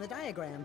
the diagram.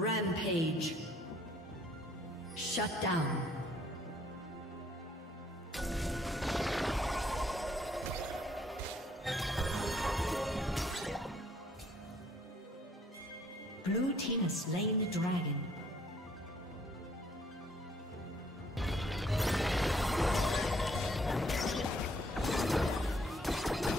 Rampage. Shut down.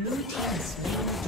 Blue team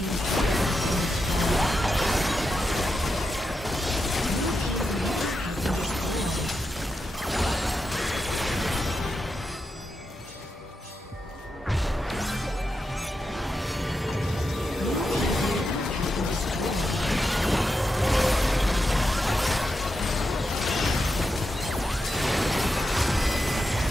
team's